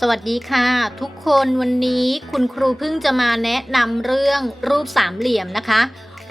สวัสดีค่ะ ทุกคนวันนี้คุณครูเพิ่งจะมาแนะนำเรื่องรูปสามเหลี่ยมนะคะ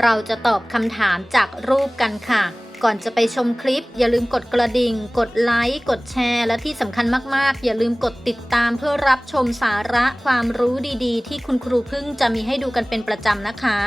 เราจะตอบคำถามจากรูปกันค่ะ ก่อนจะไปชมคลิป อย่าลืมกดกระดิ่ง กดไลค์กดแชร์ และที่สำคัญมากๆ อย่าลืมกดติดตามเพื่อรับชมสาระความรู้ดีๆ ที่คุณครูเพิ่งจะมีให้ดูกันเป็นประจำนะคะ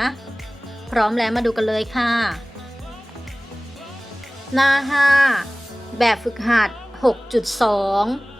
พร้อมแล้วมาดูกันเลยค่ะ หน้า 5 แบบฝึกหัด 6.2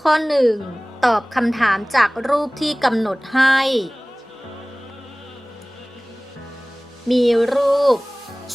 ข้อ 1 ตอบคำถามจากรูปที่กำหนดให้ มีรูป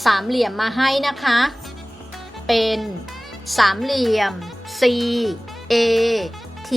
สามเหลี่ยมมาให้นะคะ เป็นสามเหลี่ยม C A T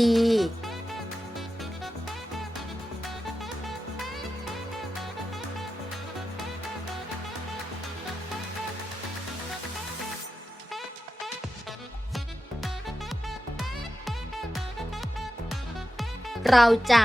เราจะ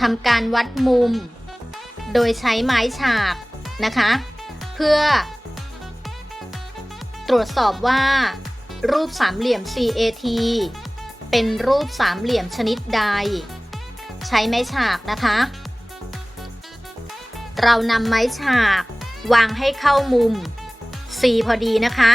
ทำการวัดมุม โดยใช้ไม้ฉากนะคะ เพื่อ ตรวจสอบว่า รูปสามเหลี่ยม CAT เป็นรูปสามเหลี่ยมชนิดใด ใช้ไม้ฉากนะคะ เรานำไม้ฉากวางให้เข้ามุม C พอดีนะคะ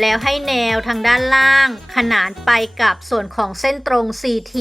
แล้วให้แนวทางด้านล่างขนานไปกับส่วนของเส้นตรง CT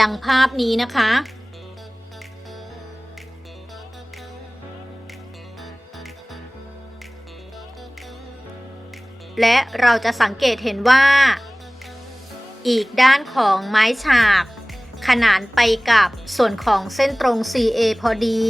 ดังภาพนี้นะคะ และเราจะสังเกตเห็นว่า อีกด้านของไม้ฉาก ขนานไปกับส่วนของเส้นตรง CA พอดี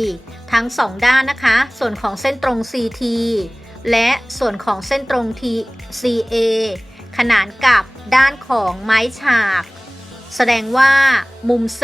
ทั้งสองด้านนะคะ ส่วนของเส้นตรง CT และส่วนของเส้นตรง T CA ขนานกับด้านของไม้ฉาก แสดงว่ามุม C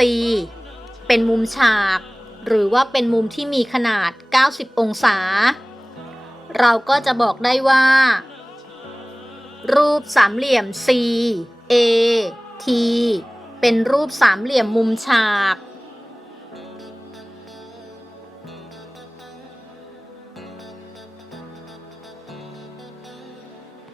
เป็นมุมฉาก หรือว่าเป็นมุมที่มีขนาด 90 องศา เราก็จะบอกได้ว่า รูปสามเหลี่ยม C A T เป็นรูปสามเหลี่ยมมุมฉาก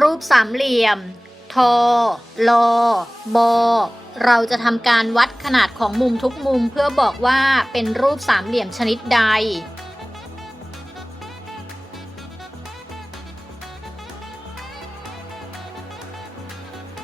รูปสามเหลี่ยม ทอลอบอเราจะทำการวัดขนาดของมุมทุกมุมเพื่อบอกว่าเป็นรูปสามเหลี่ยมชนิดใด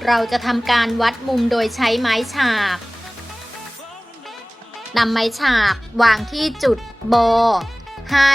เราจะทำการวัดมุมโดยใช้ไม้ฉากนำไม้ฉากวางที่จุดบอให้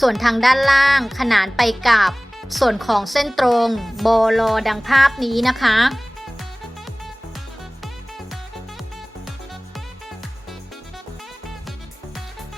ส่วนทางด้านล่างขนานไปกับ ส่วนของเส้นตรงบอลอดังภาพนี้นะคะ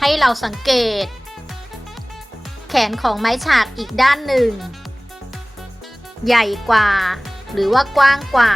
ให้เราสังเกต แขนของไม้ฉากอีกด้านหนึ่ง ใหญ่กว่า หรือว่ากว้างกว่า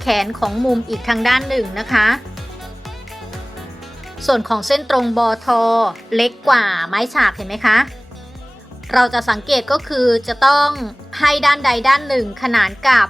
แขนของมุมอีกทางด้านหนึ่งนะคะส่วนของเส้นตรงบอทอเล็กกว่าไม้ฉากเห็นไหมคะ เราจะสังเกตก็คือจะต้องให้ด้านใดด้านหนึ่งขนานกับ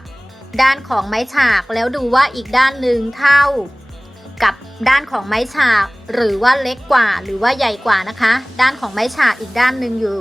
ด้านของไม้ฉาก แล้วดูว่าอีกด้านหนึ่งเท่า กับด้านของไม้ฉาก หรือว่าเล็กกว่าหรือว่าใหญ่กว่านะคะ ด้านของไม้ฉากอีกด้านหนึ่งอยู่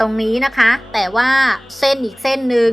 ตรงนี้นะคะ แต่ว่าเส้นอีกเส้นหนึ่ง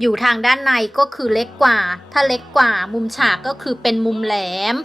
อยู่ทางด้านในก็คือเล็กกว่า ถ้าเล็กกว่ามุมฉากก็คือเป็นมุมแหลม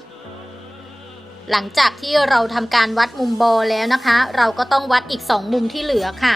หลังจากที่เราทำการวัดมุมบอแล้วนะคะ เราก็ต้องวัดอีก 2 มุมที่เหลือค่ะ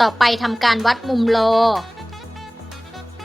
ต่อไปทำการวัดมุมโล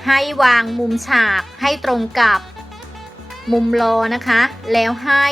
ให้วางมุมฉากให้ตรงกับมุมโลนะคะ แล้วให้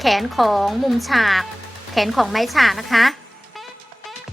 แขนของมุมฉาก แขนของไม้ฉากนะคะ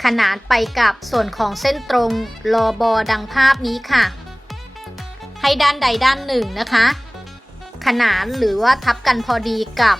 ขนานไปกับส่วนของเส้นตรงลอบอดังภาพนี้ค่ะ ให้ด้านใดด้านหนึ่งนะคะ ขนานหรือว่าทับกันพอดีกับ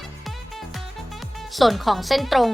ส่วนของเส้นตรง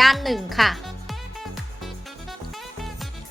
ด้านหนึ่งค่ะ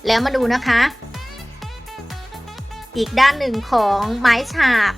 แล้วมาดูนะคะ อีกด้านหนึ่งของไม้ฉาก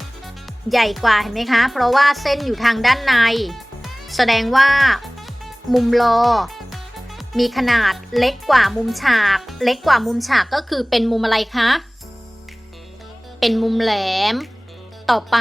ใหญ่กว่าเห็นไหมคะ เพราะว่าเส้นอยู่ทางด้านใน แสดงว่ามุมลอมีขนาดเล็กกว่ามุมฉาก เล็กกว่ามุมฉากก็คือเป็นมุมอะไรคะ เป็นมุมแหลม ต่อไป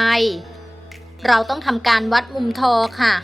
เราต้องทำการวัดมุมทอค่ะ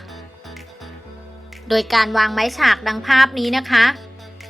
โดยการวางไม้ฉากดังภาพนี้นะคะ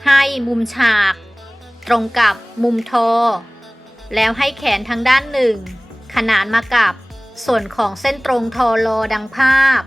ให้มุมฉาก ตรงกับมุมทอ แล้วให้แขนทางด้านหนึ่ง ขนานมากับส่วนของเส้นตรงทอลอดังภาพ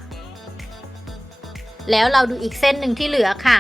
แล้วเราดูอีกเส้นหนึ่งที่เหลือค่ะ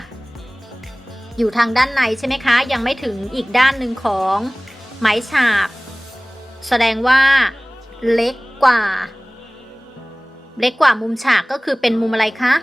อยู่ทางด้านในใช่ไหมคะ ยังไม่ถึงอีกด้านหนึ่งของไม้ฉาบ แสดงว่าเล็กกว่า เล็กกว่ามุมฉากก็คือเป็นมุมอะไรคะ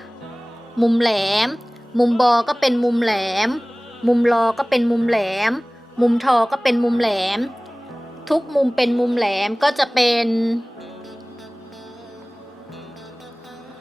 มุมแหลม มุมบอก็เป็นมุมแหลม มุมรอก็เป็นมุมแหลม มุมทอก็เป็นมุมแหลม ทุกมุมเป็นมุมแหลมก็จะเป็น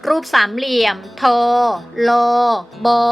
รูปสามเหลี่ยม ทอลอบอ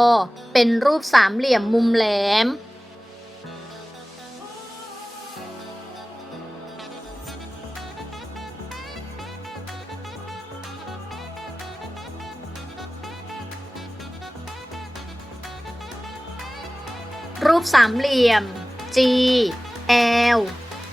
เป็นรูปสามเหลี่ยมมุมแหลม ปสามเหลี่ยม G L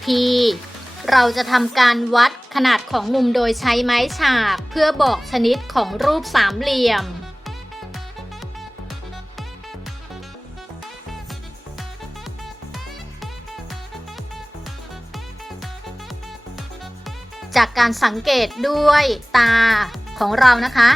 P เราจะทำการวัดขนาดของมุมโดยใช้ไม้ฉาบ เพื่อบอกชนิดของรูปสามเหลี่ยม จากการสังเกตด้วยตาของเรานะคะ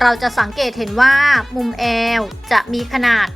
เราจะสังเกตเห็นว่ามุมแอลจะมีขนาด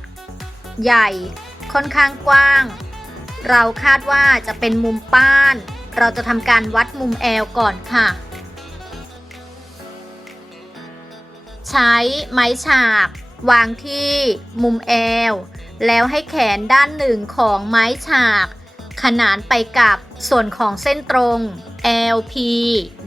ใหญ่ ค่อนข้างกว้าง เราคาดว่าจะเป็นมุมป้าน เราจะทำการวัดมุมแอลก่อนค่ะ ใช้ไม้ฉาก วางที่มุมแอลแล้วให้แขนด้านหนึ่งของไม้ฉาก ขนานไปกับส่วนของเส้นตรง LP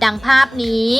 ดังภาพนี้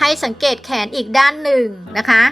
ให้สังเกตแขนอีกด้านหนึ่งนะคะ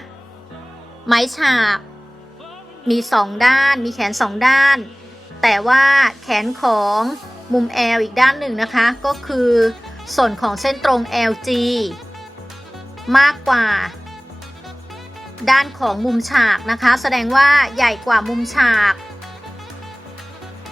ไม้ฉาบ มีสองด้าน มีแขนสองด้าน แต่ว่าแขนของมุม L อีกด้านหนึ่งนะคะ ก็คือส่วนของเส้นตรง LG มากกว่า ด้านของมุมฉากนะคะ แสดงว่าใหญ่กว่ามุมฉาก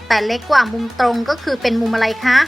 แต่เล็กกว่ามุมตรงก็คือเป็นมุมอะไรคะ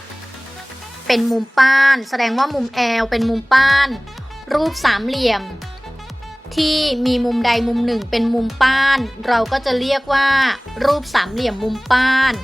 เป็นมุมป้าน แสดงว่ามุม L เป็นมุมป้าน รูปสามเหลี่ยม ที่มีมุมใดมุมหนึ่งเป็นมุมป้าน เราก็จะเรียกว่า รูปสามเหลี่ยมมุมป้าน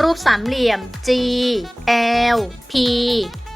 รูปสามเหลี่ยม G L P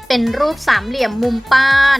เป็นรูปสามเหลี่ยมมุมป้าน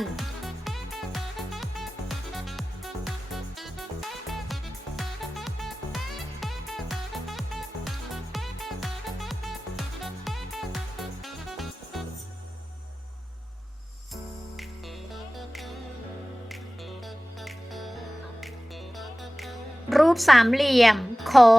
ปสามเหลี่ยม ขอ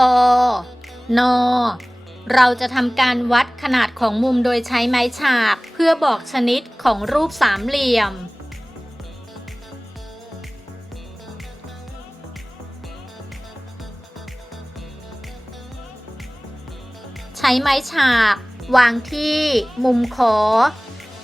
อนอเราจะทำการวัดขนาดของมุมโดยใช้ไม้ฉาก เพื่อบอกชนิดของรูปสามเหลี่ยม ใช้ไม้ฉาก วางที่มุมขอ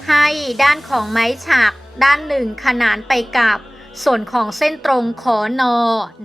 ให้ด้านของไม้ฉากด้านหนึ่งขนานไปกับ ส่วนของเส้นตรงขอนอ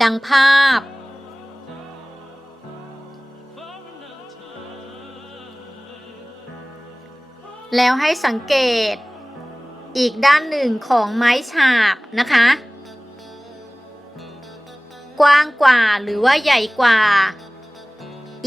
ดังภาพ แล้วให้สังเกต อีกด้านหนึ่งของไม้ฉากนะคะ กว้างกว่าหรือว่าใหญ่กว่า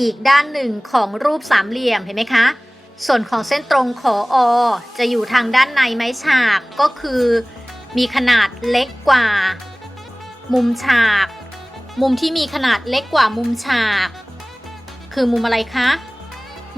อีกด้านหนึ่งของรูปสามเหลี่ยมเห็นไหมคะส่วนของเส้นตรงขออ จะอยู่ทางด้านในไม้ฉากก็คือ มีขนาดเล็กกว่า มุมฉาก มุมที่มีขนาดเล็กกว่ามุมฉาก คือมุมอะไรคะ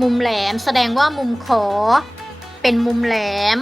มุมแหลมแสดงว่ามุมขอ เป็นมุมแหลม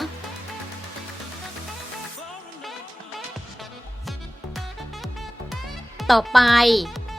ต่อไป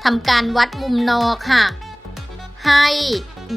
ทำการวัดมุมนอค่ะ ให้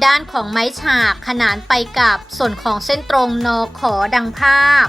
ด้านของไม้ฉากขนานไปกับส่วนของเส้นตรงนอขอดังภาพ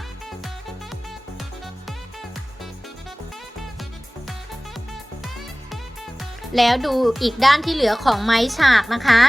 แล้วดูอีกด้านที่เหลือของไม้ฉากนะคะ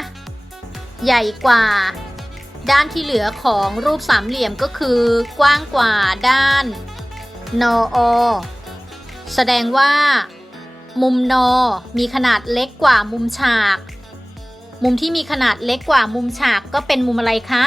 ใหญ่กว่า ด้านที่เหลือของรูปสามเหลี่ยมก็คือกว้างกว่าด้าน นออแสดงว่า มุมนอมีขนาดเล็กกว่ามุมฉาก มุมที่มีขนาดเล็กกว่ามุมฉากก็เป็นมุมอะไรคะ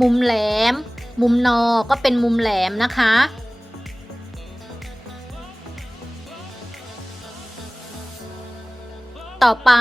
มุมแหลม มุมนอก็เป็นมุมแหลมนะคะ ต่อไป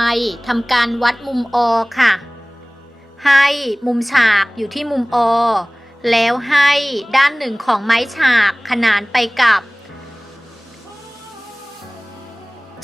ทำการวัดมุมอค่ะ ให้มุมฉากอยู่ที่มุมอ แล้วให้ด้านหนึ่งของไม้ฉากขนานไปกับ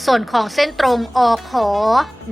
ส่วนของเส้นตรงอขอ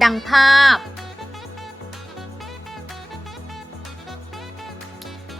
ดังภาพ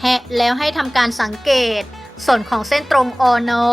แฮะแล้วให้ทำการสังเกต ส่วนของเส้นตรงอนอ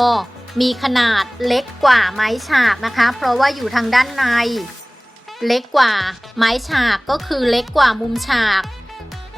มีขนาดเล็กกว่าไม้ฉากนะคะ เพราะว่าอยู่ทางด้านใน เล็กกว่าไม้ฉากก็คือเล็กกว่ามุมฉาก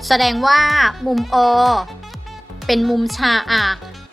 แสดงว่ามุมอเป็นมุมฉากอะ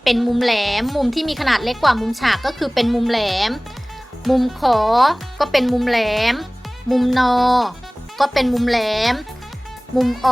เป็นมุมแหลม มุมที่มีขนาดเล็กกว่ามุมฉากก็คือเป็นมุมแหลม มุมขอก็เป็นมุมแหลม มุมนอ ก็เป็นมุมแหลม มุมอ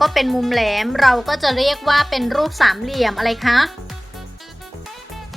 ก็เป็นมุมแหลม เราก็จะเรียกว่าเป็นรูปสามเหลี่ยมอะไรคะ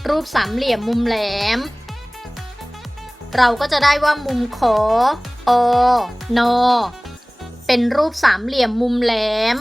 รูปสามเหลี่ยมมุมแหลม เราก็จะได้ว่ามุมขอ อนอ เป็นรูปสามเหลี่ยมมุมแหลม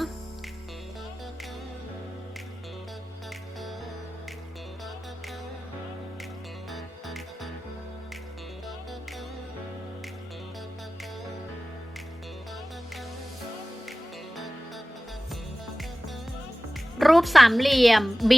รูปสามเหลี่ยม B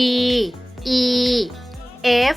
E F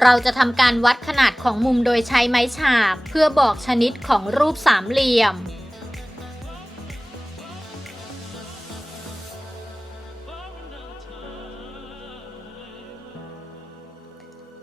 เราจะทำการวัดขนาดของมุมโดยใช้ไม้ฉากเพื่อบอกชนิดของรูปสามเหลี่ยม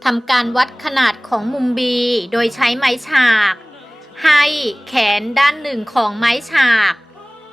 ทำการวัดขนาดของมุม B โดยใช้ไม้ฉากให้แขนด้านหนึ่งของไม้ฉาก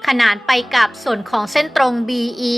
ขนานไปกับส่วนของเส้นตรง BE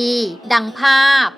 ดังภาพ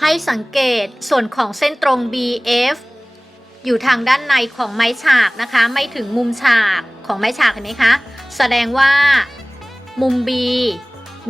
ให้สังเกตส่วนของเส้นตรง BF อยู่ทางด้านในของไม้ฉากนะคะ ไม่ถึงมุมฉากของไม้ฉากเห็นไหมคะ แสดงว่ามุม B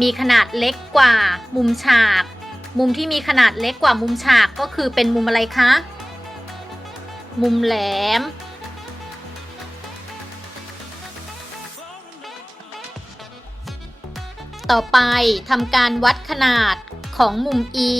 มีขนาดเล็กกว่ามุมฉาก มุมที่มีขนาดเล็กกว่ามุมฉากก็คือเป็นมุมอะไรคะ มุมแหลม ต่อไปทำการวัดขนาดของมุม E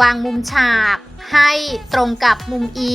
วางมุมฉาก ให้ตรงกับมุม E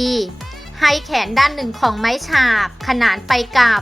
ให้แขนด้านหนึ่งของไม้ฉาก ขนานไปกับ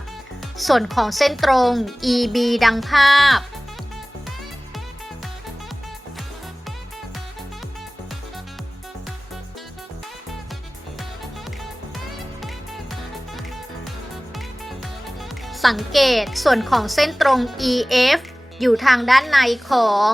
ส่วนของเส้นตรง EB ดังภาพ สังเกตส่วนของเส้นตรง EF อยู่ทางด้านในของ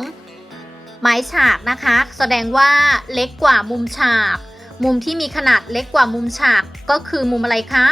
ไม้ฉากนะคะ แสดงว่าเล็กกว่ามุมฉาก มุมที่มีขนาดเล็กกว่ามุมฉากก็คือมุมอะไรคะ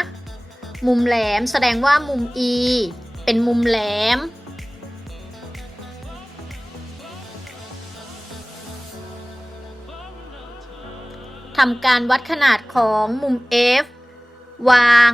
มุมแหลมแสดงว่ามุม E เป็นมุมแหลม ทำการวัดขนาดของมุม F วาง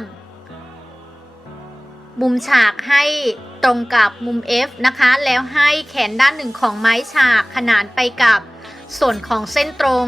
มุมฉากให้ ตรงกับมุม F นะคะ แล้วให้แขนด้านหนึ่งของไม้ฉากขนานไปกับส่วนของเส้นตรง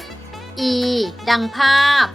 F E ดังภาพ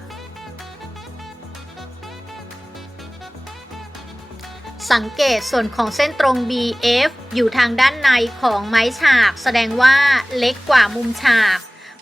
สังเกตส่วนของเส้นตรง BF อยู่ทางด้านในของไม้ฉาก แสดงว่าเล็กกว่ามุมฉาก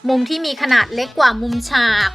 มุมที่มีขนาดเล็กกว่ามุมฉาก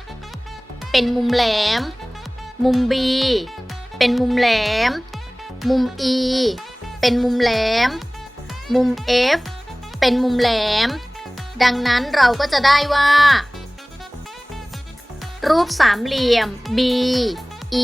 เป็นมุมแหลม มุม B เป็นมุมแหลม มุม E เป็นมุมแหลม มุม F เป็นมุมแหลม ดังนั้นเราก็จะได้ว่า รูปสามเหลี่ยม B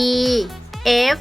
E F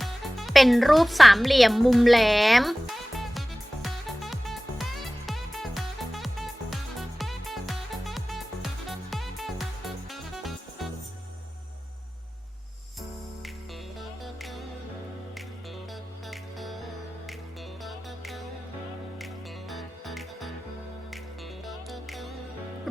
เป็นรูปสามเหลี่ยมมุมแหลม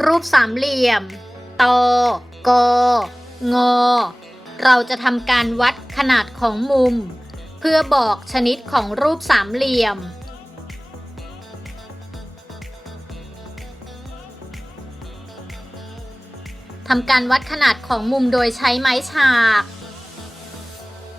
รูปสามเหลี่ยมตกงอ เราจะทำการวัดขนาดของมุม เพื่อบอกชนิดของรูปสามเหลี่ยม ทำการวัดขนาดของมุมโดยใช้ไม้ฉาก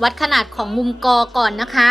วัดขนาดของมุมกอก่อนนะคะ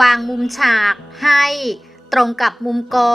วางมุมฉากให้ตรงกับมุมกอ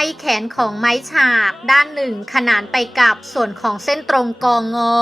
ให้แขนของไม้ฉากด้านหนึ่งขนานไปกับส่วนของเส้นตรงกองงอ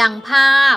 ดังภาพ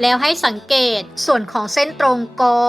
แล้วให้สังเกตส่วนของเส้นตรงกอ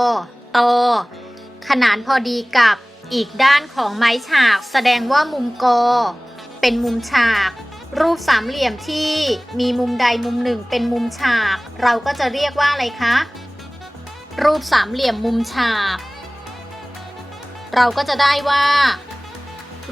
ตอขนานพอดีกับอีกด้านของไม้ฉาก แสดงว่ามุมกอ เป็นมุมฉาก รูปสามเหลี่ยมที่มีมุมใดมุมหนึ่งเป็นมุมฉาก เราก็จะเรียกว่าอะไรคะ รูปสามเหลี่ยมมุมฉาก เราก็จะได้ว่า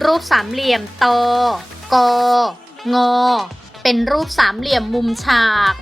รูปสามเหลี่ยมตอกงอเป็นรูปสามเหลี่ยมมุมฉาก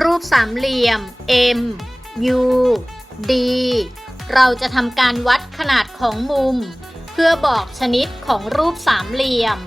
รูปสามเหลี่ยม M U D เราจะทำการวัดขนาดของมุม เพื่อบอกชนิดของรูปสามเหลี่ยม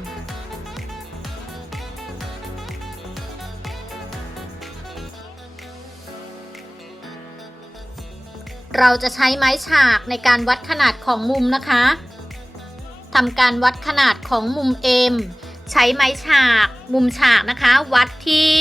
เราจะใช้ไม้ฉากในการวัดขนาดของมุมนะคะทำการวัดขนาดของมุม M ใช้ไม้ฉาก มุมฉากนะคะ วัดที่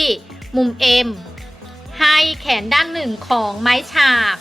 มุม M ให้แขนด้านหนึ่งของไม้ฉาก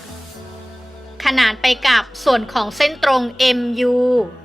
ขนานไปกับส่วนของเส้นตรง MU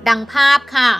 ดังภาพค่ะ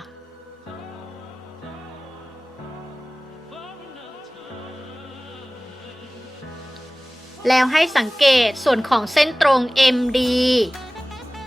แล้วให้สังเกตส่วนของเส้นตรง MD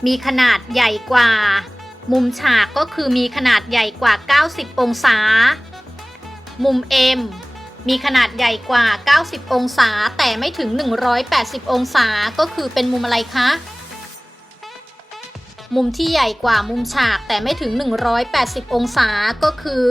มีขนาดใหญ่กว่า มุมฉากก็คือมีขนาดใหญ่กว่า 90 องศา มุม M มีขนาดใหญ่กว่า 90 องศา แต่ไม่ถึง 180 องศา ก็คือเป็นมุมอะไรคะ มุมที่ใหญ่กว่ามุมฉากแต่ไม่ถึง 180 องศา ก็คือ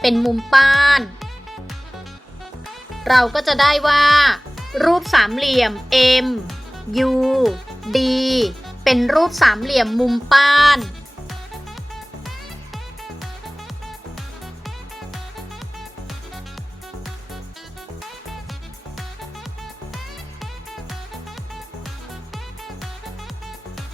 เป็นมุมป้าน เราก็จะได้ว่า รูปสามเหลี่ยม M U D เป็นรูปสามเหลี่ยมมุมป้าน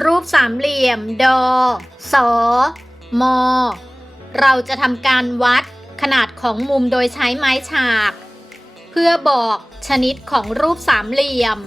รูปสามเหลี่ยม ดอสอมอ เราจะทำการวัดขนาดของมุมโดยใช้ไม้ฉาก เพื่อบอกชนิดของรูปสามเหลี่ยม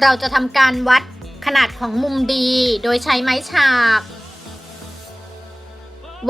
เราจะทำการวัดขนาดของมุมดีโดยใช้ไม้ฉาก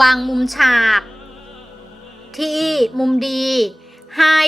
วางมุมฉาก ที่มุมดี ให้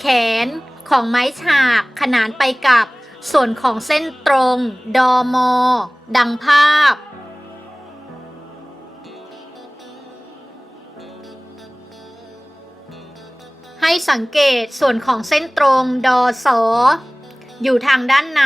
แขนของไม้ฉากขนานไปกับส่วนของเส้นตรง ดอมอ ดังภาพ ให้สังเกตส่วนของเส้นตรง ดอสอ อยู่ทางด้านใน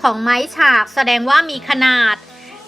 ของไม้ฉากแสดงว่ามีขนาด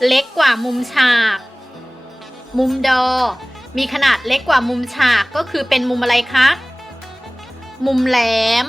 เล็กกว่ามุมฉาก มุมดอ มีขนาดเล็กกว่ามุมฉากก็คือเป็นมุมอะไรคะ มุมแหลม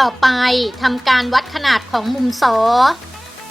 ต่อไปทำการวัดขนาดของมุมสอ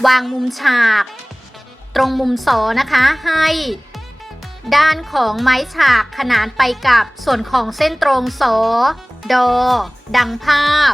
วางมุมฉาก ตรงมุมสอนะคะให้ด้านของไม้ฉากขนานไปกับส่วนของเส้นตรงสอ ดอ ดังภาพ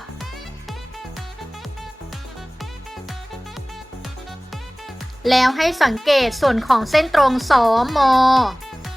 แล้วให้สังเกตส่วนของเส้นตรงสอมอ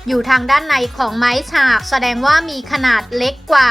อยู่ทางด้านในของไม้ฉาก แสดงว่ามีขนาดเล็กกว่า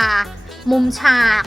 มุมฉาก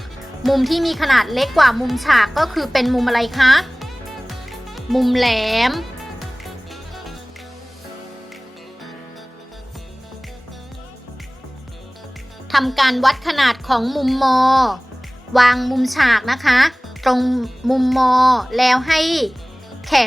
มุมที่มีขนาดเล็กกว่ามุมฉากก็คือเป็นมุมอะไรคะ มุมแหลม ทำการวัดขนาดของมุมมอ วางมุมฉากนะคะ ตรงมุมมอแล้วให้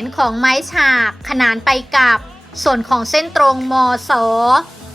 นของไม้ฉากขนานไปกับ ส่วนของเส้นตรงมอสอ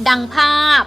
ดังภาพ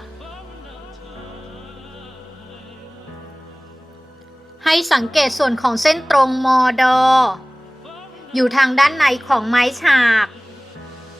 ให้สังเกตส่วนของเส้นตรงมอดอ อยู่ทางด้านในของไม้ฉาก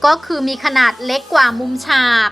ก็คือมีขนาดเล็กกว่ามุมฉาก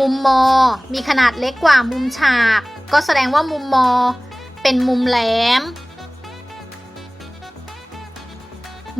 มุมมอ มีขนาดเล็กกว่ามุมฉาก ก็แสดงว่ามุมมอ เป็นมุมแหลม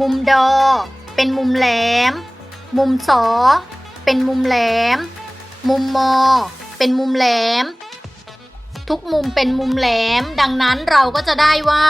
มุมดอ เป็นมุมแหลม มุมสอ เป็นมุมแหลม มุมมอ เป็นมุมแหลม ทุกมุมเป็นมุมแหลม ดังนั้นเราก็จะได้ว่า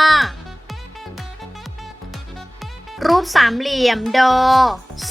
รูปสามเหลี่ยมดอ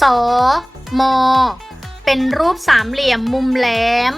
สอ มอ เป็นรูปสามเหลี่ยมมุมแหลม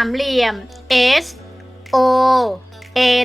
ามเหลี่ยม S O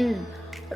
N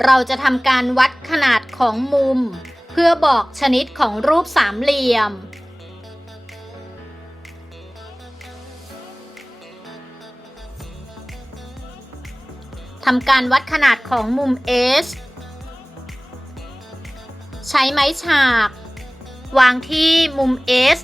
เราจะทำการวัดขนาดของมุม เพื่อบอกชนิดของรูปสามเหลี่ยม ทำการวัดขนาดของมุม S ใช้ไม้ฉาก วางที่มุม S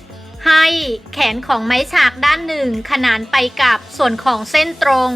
ให้แขนของไม้ฉากด้านหนึ่งขนานไปกับส่วนของเส้นตรง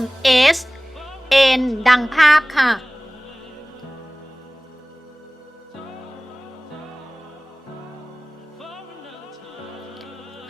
S N ดังภาพค่ะ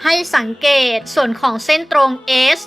ให้สังเกตส่วนของเส้นตรง S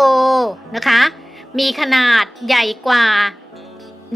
O นะคะ มีขนาดใหญ่กว่า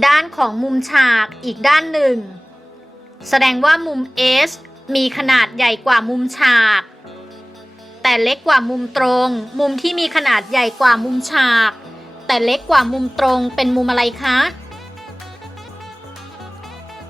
ด้านของมุมฉากอีกด้านหนึ่ง แสดงว่ามุม S มีขนาดใหญ่กว่ามุมฉาก แต่เล็กกว่ามุมตรง มุมที่มีขนาดใหญ่กว่ามุมฉาก แต่เล็กกว่ามุมตรงเป็นมุมอะไรคะ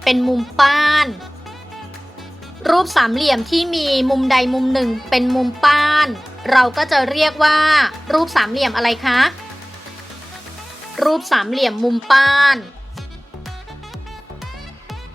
เป็นมุมป้าน รูปสามเหลี่ยมที่มีมุมใดมุมหนึ่งเป็นมุมป้าน เราก็จะเรียกว่า รูปสามเหลี่ยมอะไรคะ รูปสามเหลี่ยมมุมป้าน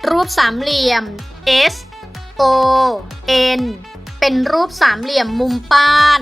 รูปสามเหลี่ยม S O N เป็นรูปสามเหลี่ยมมุมป้าน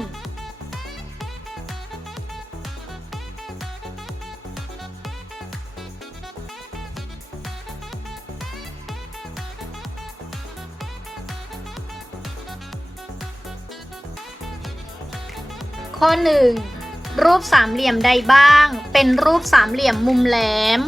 ข้อ 1. รูปสามเหลี่ยมใดบ้าง เป็นรูปสามเหลี่ยมมุมแหลม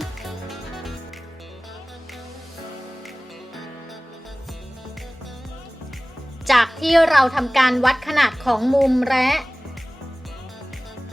ที่เราทำการวัดขนาดของมุมและ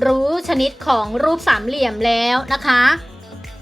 รู้ชนิดของรูปสามเหลี่ยมแล้วนะคะ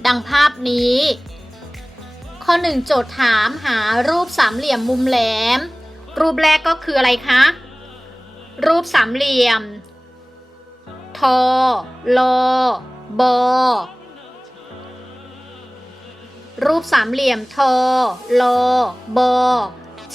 ดังภาพนี้ ข้อ 1 โจทย์ถามหารูปสามเหลี่ยมมุมแหลม รูปแรกก็คืออะไรคะ รูปสามเหลี่ยม ทอลอบอรูปสามเหลี่ยมทอลอบอ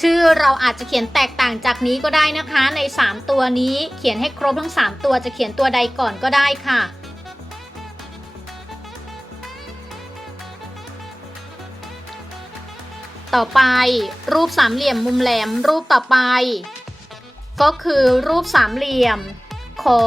ชื่อเราอาจจะเขียนแตกต่างจากนี้ก็ได้นะคะ ใน 3 ตัวนี้เขียนให้ครบทั้ง 3 ตัวจะเขียนตัวใดก่อนก็ได้ค่ะ ต่อไปรูปสามเหลี่ยมมุมแหลมรูปต่อไป ก็คือรูปสามเหลี่ยม ขอ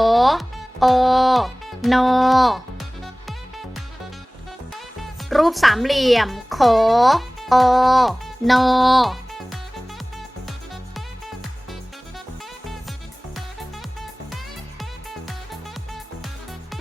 อ นอ รูปสามเหลี่ยม ขออ นอ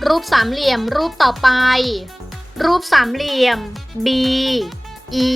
รูปสามเหลี่ยมรูปต่อไป รูปสามเหลี่ยม B E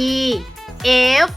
F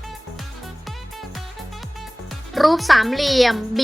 รูปสามเหลี่ยม B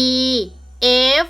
E F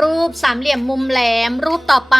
รูปสามเหลี่ยมมุมแหลม รูปต่อไป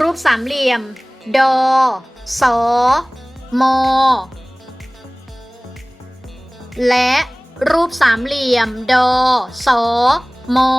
รูปสามเหลี่ยม ดอสอ มอ และรูปสามเหลี่ยม ดอสอมอ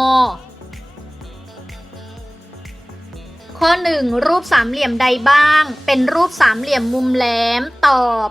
ข้อ 1 รูปสามเหลี่ยมใดบ้าง เป็นรูปสามเหลี่ยมมุมแหลม ตอบ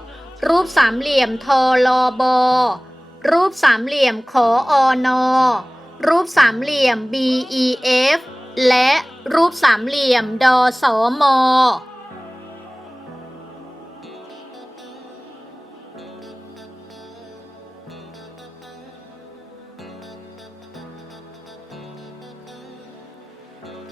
รูปสามเหลี่ยมทอลอบอ รูปสามเหลี่ยมขออนอ รูปสามเหลี่ยม B E F และรูปสามเหลี่ยม ดอสอมอ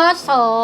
ข้อ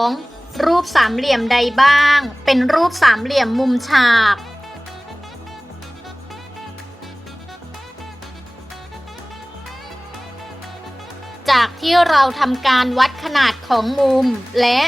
2 รูปสามเหลี่ยมใดบ้าง เป็นรูปสามเหลี่ยมมุมฉาก จากที่เราทำการวัดขนาดของมุม และ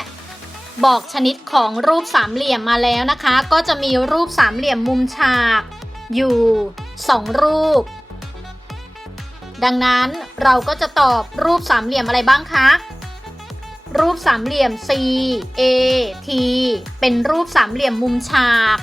บอกชนิดของรูปสามเหลี่ยมมาแล้วนะคะ ก็จะมีรูปสามเหลี่ยมมุมฉาก อยู่ 2 รูป ดังนั้นเราก็จะตอบรูปสามเหลี่ยมอะไรบ้างคะ รูปสามเหลี่ยม C A T เป็นรูปสามเหลี่ยมมุมฉาก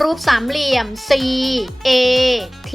รูปสามเหลี่ยม C A T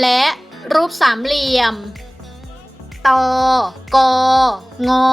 และรูปสามเหลี่ยม ต กงอ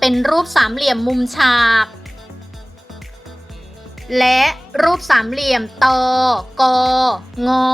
เป็นรูปสามเหลี่ยมมุมฉาก และรูปสามเหลี่ยมตกงอ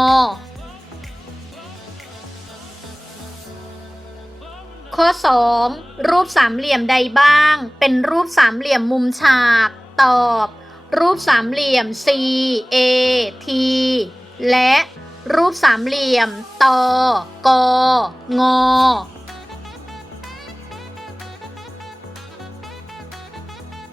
ข้อ 2 รูปสามเหลี่ยมใดบ้าง เป็นรูปสามเหลี่ยมมุมฉาก ตอบ รูปสามเหลี่ยม C A T และรูปสามเหลี่ยมตกง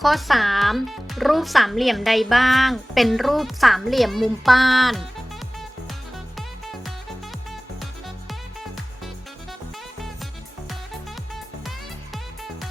ข้อ 3 รูปสามเหลี่ยมใดบ้าง เป็นรูปสามเหลี่ยมมุมป้าน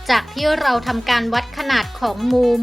จากที่เราทำการวัดขนาดของมุม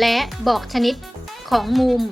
และบอกชนิดของมุม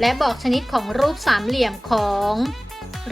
และบอกชนิดของรูปสามเหลี่ยมของ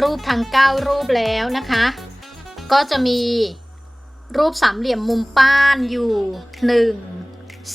รูปทั้ง 9 รูปแล้วนะคะ ก็จะมีรูปสามเหลี่ยมมุมป้านอยู่ 1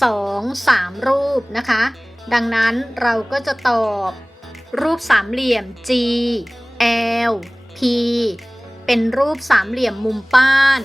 2 3 รูปนะคะ ดังนั้นเราก็จะตอบ รูปสามเหลี่ยม G L P เป็นรูปสามเหลี่ยมมุมป้าน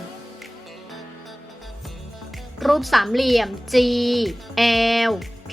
รูปสามเหลี่ยม G L P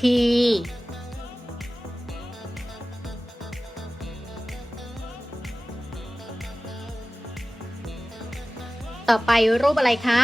ต่อไปรูปอะไรคะ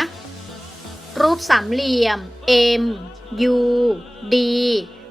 รูปสามเหลี่ยม M U D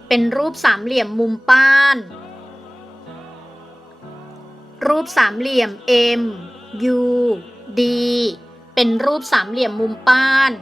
เป็นรูปสามเหลี่ยมมุมป้าน รูปสามเหลี่ยม M U D เป็นรูปสามเหลี่ยมมุมป้าน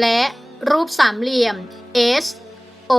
และรูปสามเหลี่ยม S O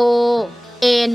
N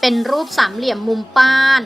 เป็นรูปสามเหลี่ยมมุมป้าน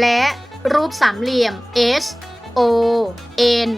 และรูปสามเหลี่ยม S O N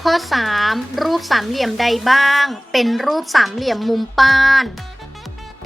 ข้อ 3 รูปสามเหลี่ยมใดบ้าง เป็นรูปสามเหลี่ยมมุมป้าน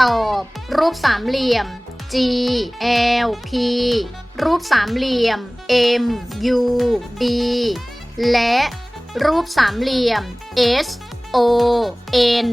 ตอบ รูปสามเหลี่ยม G L P รูปสามเหลี่ยม M U D และรูปสามเหลี่ยม S O N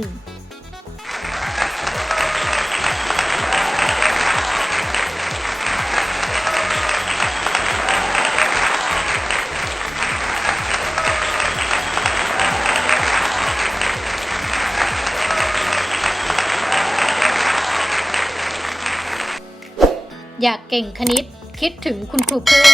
อยากเก่งคณิตคิดถึงคุณครูพึ่ง